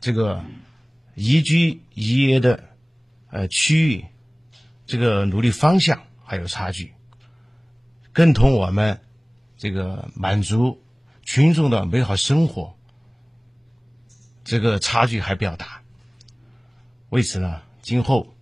这个宜居宜业的呃区域，这个努力方向还有差距，更同我们这个满足群众的美好生活，这个差距还比较大。为此呢，今后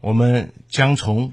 我们将从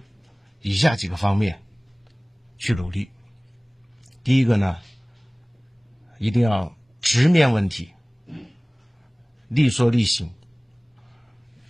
以下几个方面去努力。第一个呢，一定要直面问题，立说立行。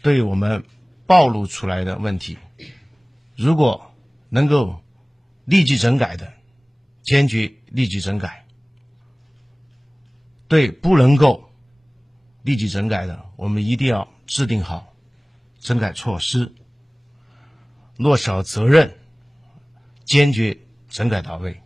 对我们暴露出来的问题，如果能够立即整改的，坚决立即整改；对不能够立即整改的，我们一定要制定好整改措施，落实好责任，坚决整改到位。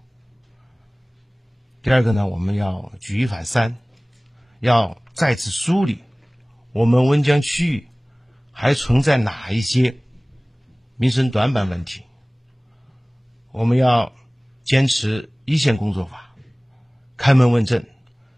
第二个呢，我们要举一反三，要再次梳理我们温江区域还存在哪一些民生短板问题。我们要坚持一线工作法，开门问政，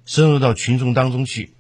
深入到群众当中去，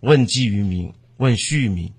问计于民，问需于民，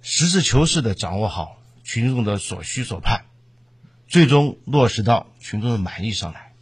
实事求是的掌握好群众的所需所盼，最终落实到群众的满意上来。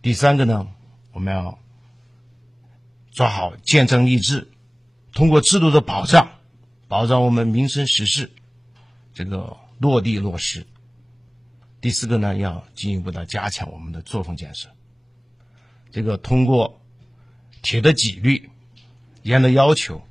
第三个呢，我们要抓好建政立制，通过制度的保障，保障我们民生实事这个落地落实。第四个呢，要进一步的加强我们的作风建设，这个通过铁的纪律、严的要求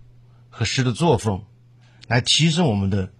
和实的作风，来提升我们的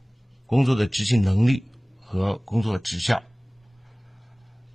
工作的执行能力和工作质效，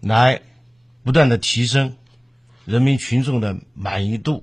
来。不断的提升人民群众的满意度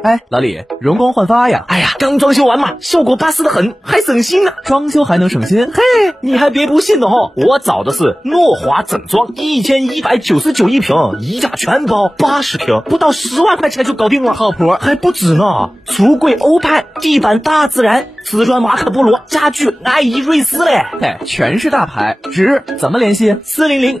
哎，老李，容光焕发呀！哎呀，刚装修完嘛，效果巴适的很，还省心呢。装修还能省心？嘿，你还别不信的哈，我找的是诺华整装，一千一百九十九一平，一价全包，八十平，不到十万块钱就搞定了，靠谱。还不止呢，橱柜欧派，地板大自然。瓷砖马可波罗，家具爱依瑞斯嘞，嘿，全是大牌，值怎么联系？四零零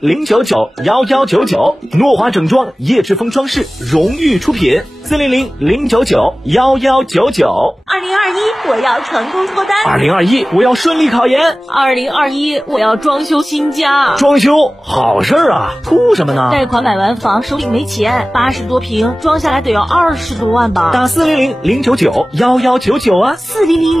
零九九幺幺九九，诺华整装叶之峰装饰荣誉出品，四零零零九九幺幺九九。二零二一，我要成功脱单；二零二一，我要顺利考研；二零二一，我要装修新家。装修好事儿啊，图什么呢？贷款买完房，手里没钱，八十多平，装下来得要二十多万吧？打四零零零九九幺幺九九啊，四零零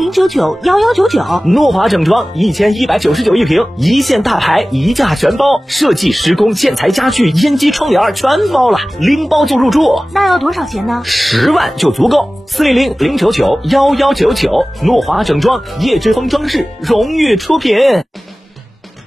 零。九九幺幺九九，诺华整装一千一百九十九一平，一线大牌，一价全包，设计、施工、建材、家具、烟机、窗帘全包了，拎包就入住。那要多少钱呢？十万就足够。四零零零九九幺幺九九，诺华整装叶之峰装饰荣誉出品。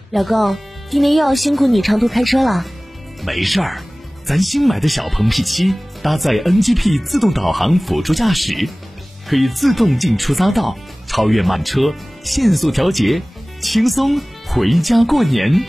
老公，今天又要辛苦你长途开车了。没事儿，咱新买的小鹏 P 七搭载 NGP 自动导航辅助驾驶，可以自动进出匝道。超越慢车，限速调节，轻松回家过年。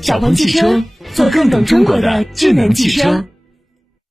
小鹏汽车，做更懂中国的智能汽车。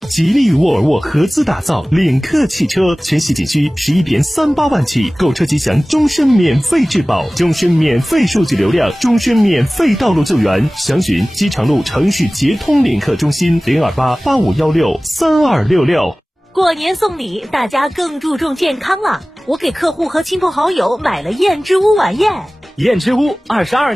吉利沃尔沃合资打造领克汽车，全系仅需十一点三八万起，购车即享终身免费质保、终身免费数据流量、终身免费道路救援。详询机场路城市捷通领克中心零二八八五幺六三二六六。过年送礼，大家更注重健康了。我给客户和亲朋好友买了燕之屋晚宴。燕之屋二十二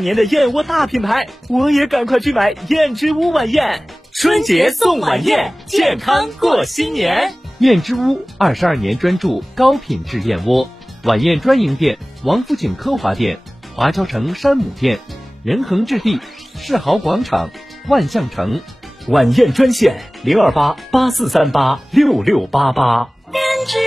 年的燕窝大品牌，我也赶快去买燕之屋晚宴。春节送晚宴，健康过新年。燕之屋二十二年专注高品质燕窝，晚宴专营店：王府井科华店、华侨城山姆店、仁恒置地、世豪广场、万象城。晚宴专线零二八八四三八六六八八。燕之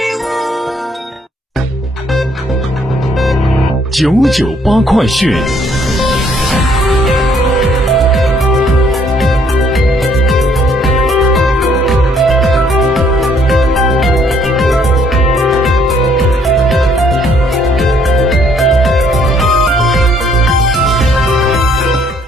屋九九八快讯。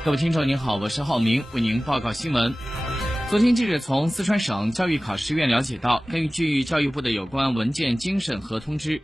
各位听众您好，我是浩明，为您报告新闻。昨天记者从四川省教育考试院了解到，根据教育部的有关文件精神和通知，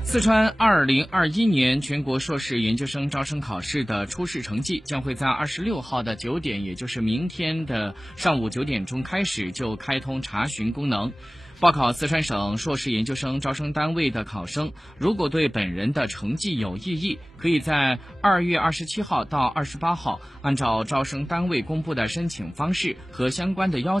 四川二零二一年全国硕士研究生招生考试的初试成绩将会在二十六号的九点，也就是明天的上午九点钟开始就开通查询功能。报考四川省硕士研究生招生单位的考生，如果对本人的成绩有异议，可以在二月二十七号到二十八号，按照招生单位公布的申请方式和相关的要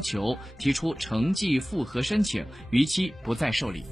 求，提出成绩复核申请，逾期不再受理。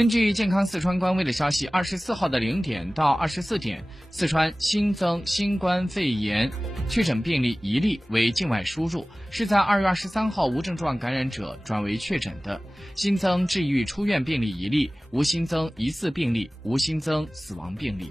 根据健康四川官微的消息，二十四号的零点到二十四点，四川新增新冠肺炎确诊病例一例为境外输入，是在二月二十三号无症状感染者转为确诊的。新增治愈出院病例一例，无新增疑似病例，无新增死亡病例。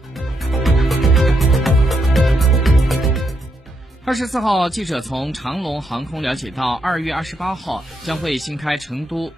二十四号，记者从长龙航空了解到，二月二十八号将会新开成都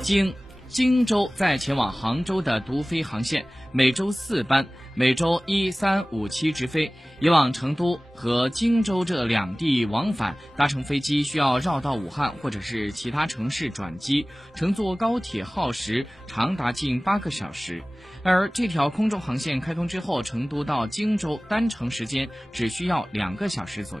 经。荆州在前往杭州的独飞航线，每周四班，每周一、三、五、七直飞。以往成都和荆州这两地往返，搭乘飞机需要绕道武汉或者是其他城市转机，乘坐高铁耗时长达近八个小时。而这条空中航线开通之后，成都到荆州单程时间只需要两个小时左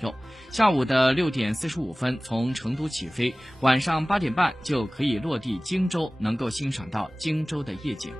右。下午的六点四十五分从成都起飞，晚上八点半就可以落地荆州，能够欣赏到荆州的夜景。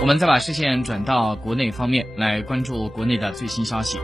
我们再把视线转到国内方面来关注国内的最新消息。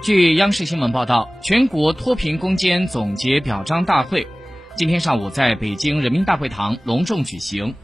据央视新闻报道，全国脱贫攻坚总结表彰大会今天上午在北京人民大会堂隆重举行。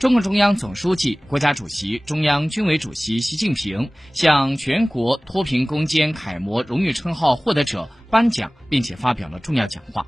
中共中央总书记、国家主席、中央军委主席习近平向全国脱贫攻坚楷模荣誉称号获得者颁奖，并且发表了重要讲话。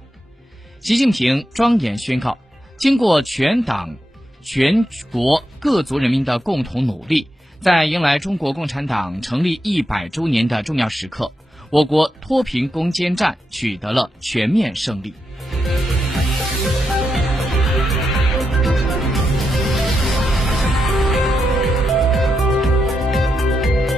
习近平庄严宣告，经过全党。全国各族人民的共同努力，在迎来中国共产党成立一百周年的重要时刻，我国脱贫攻坚战取得了全面胜利。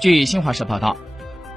据新华社报道，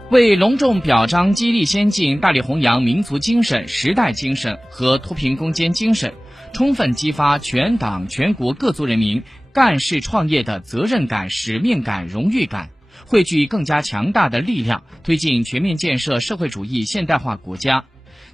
为隆重表彰激励先进、大力弘扬民族精神、时代精神和脱贫攻坚精神。充分激发全党全国各族人民干事创业的责任感、使命感、荣誉感，汇聚更加强大的力量，推进全面建设社会主义现代化国家。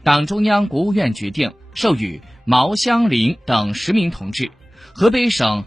党中央、国务院决定授予毛湘林等十名同志，河北省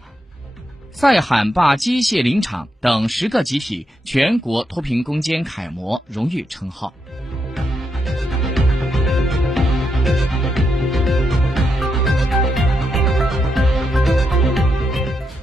赛罕坝机械林场等十个集体全国脱贫攻坚楷模荣誉称号。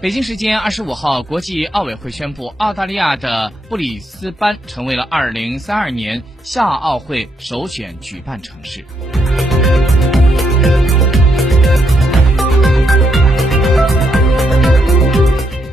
北京时间二十五号，国际奥委会宣布，澳大利亚的布里斯班成为了二零三二年夏奥会首选举办城市。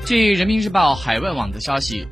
据人民日报海外网的消息。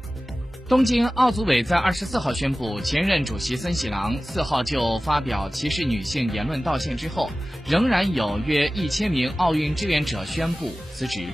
东京奥组委在二十四号宣布，前任主席森喜朗四号就发表歧视女性言论道歉之后，仍然有约一千名奥运志愿者宣布辞职。